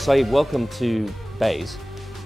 Seyed, welcome to BEIS.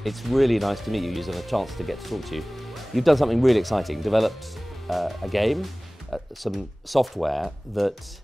It's really nice to meet you using a chance to get to talk to you. You've done something really exciting, developed uh, a game, uh, some software that,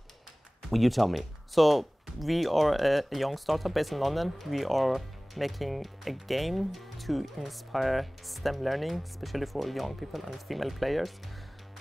will you tell me? So we are a young startup based in London. We are making a game to inspire STEM learning, especially for young people and female players.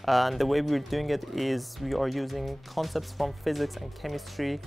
And the way we're doing it is we are using concepts from physics and chemistry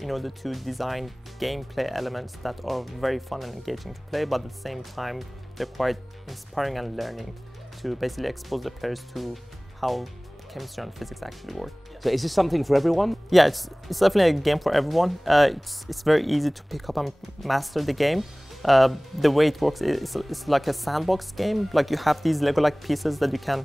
in order to design gameplay elements that are very fun and engaging to play, but at the same time, they're quite inspiring and learning to basically expose the players to how chemistry and physics actually work. So is this something for everyone? Yeah, it's, it's definitely a game for everyone. Uh, it's, it's very easy to pick up and master the game. Uh, the way it works is it's like a sandbox game. Like you have these Lego-like pieces that you can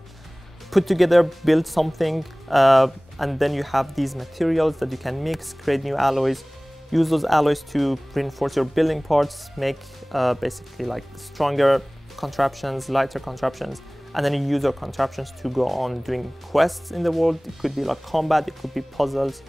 put together, build something, uh, and then you have these materials that you can mix, create new alloys, use those alloys to reinforce your building parts, make uh, basically like stronger contraptions, lighter contraptions, and then you use your contraptions to go on doing quests in the world. It could be like combat, it could be puzzles.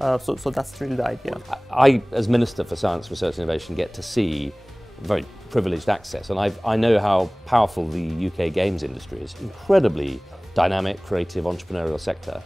Uh, so, so that's really the idea. I, as Minister for Science, Research and Innovation, get to see very privileged access, and I've, I know how powerful the UK games industry is. Incredibly dynamic, creative, entrepreneurial sector.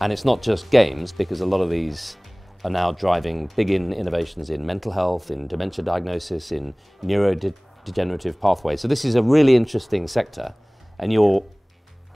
And it's not just games, because a lot of these are now driving big in innovations in mental health, in dementia diagnosis, in neurodegenerative pathways. So this is a really interesting sector, and you're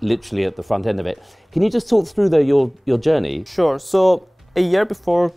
literally at the front end of it. Can you just talk through the, your, your journey? Sure. So a year before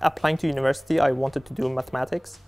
applying to university, I wanted to do mathematics,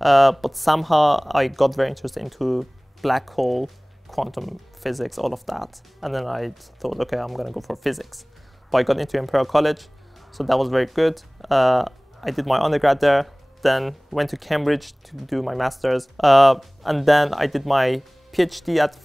uh, but somehow I got very interested into black hole, quantum physics, all of that. And then I thought, okay, I'm going to go for physics. But I got into Imperial College, so that was very good. Uh, I did my undergrad there, then went to Cambridge to do my master's. Uh, and then I did my PhD at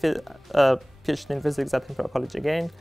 uh, PhD in physics at Imperial College again.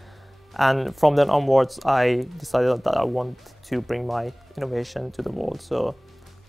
And from then onwards, I decided that I want to bring my innovation to the world. So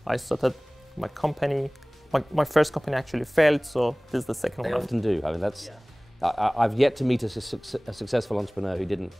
I started my company. My, my first company actually failed, so this is the second they one. They often do. I mean, that's. Yeah. I, have yet to meet a, su a, successful entrepreneur who didn't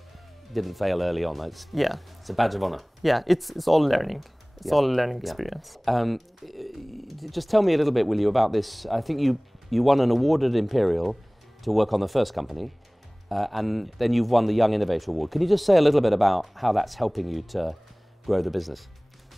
didn't fail early on. It's, yeah, it's a badge of honor. Yeah, it's it's all learning. It's yeah. all a learning experience. Yeah. Um, just tell me a little bit, will you, about this? I think you you won an award at Imperial to work on the first company, uh, and then you've won the Young Innovator Award. Can you just say a little bit about how that's helping you to grow the business?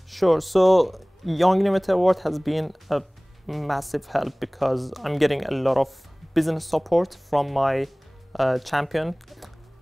Sure. So Young Innovator Award has been a massive help because I'm getting a lot of business support from my uh, champion.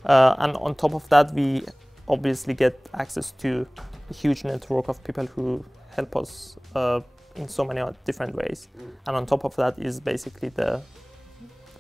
Uh, and on top of that, we obviously get access to a huge network of people who help us uh, in so many different ways. And on top of that is basically the,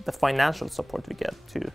the financial support we get to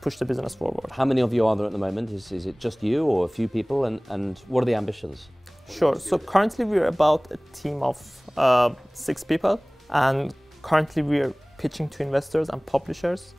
push the business forward. How many of you are there at the moment? Is, is it just you or a few people? And, and what are the ambitions? Sure. So currently we're about a team of uh, six people. And currently we're pitching to investors and publishers,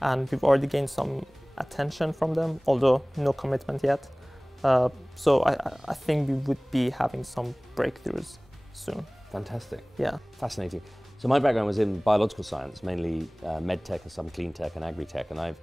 and we've already gained some attention from them, although no commitment yet. Uh, so I, I, think we would be having some breakthroughs soon. Fantastic. Yeah. Fascinating. So my background was in biological science, mainly uh, med tech and some clean tech and agri tech, and I've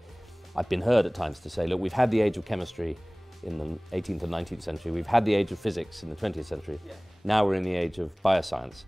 I've been heard at times to say, look, we've had the age of chemistry in the 18th and 19th century, we've had the age of physics in the 20th century, yeah. now we're in the age of bioscience.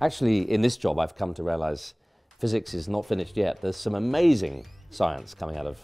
Actually, in this job, I've come to realize physics is not finished yet. There's some amazing science coming out of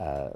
uh,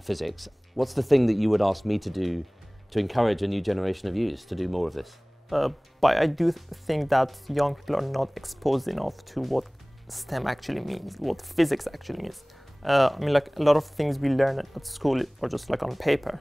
physics. What's the thing that you would ask me to do to encourage a new generation of youths to do more of this? Uh, but I do think that young people are not exposed enough to what STEM actually means, what physics actually means. Uh, I mean, like a lot of things we learn at school are just like on paper.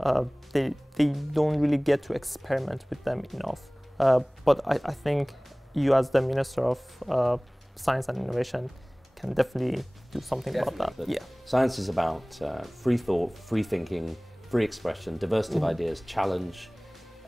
Uh, they, they don't really get to experiment with them enough. Uh, but I, I, think you as the Minister of uh, science and innovation can definitely do something definitely, about that. Yeah. Science is about uh, free thought, free thinking, free expression, diversity mm. of ideas, challenge,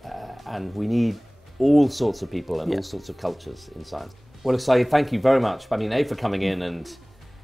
uh, and we need all sorts of people and yeah. all sorts of cultures in science. Well, Seyed, thank you very much. I mean, A, for coming in and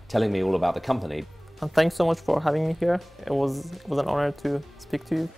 telling me all about the company. And thanks so much for having me here. It was, it was an honor to speak to you.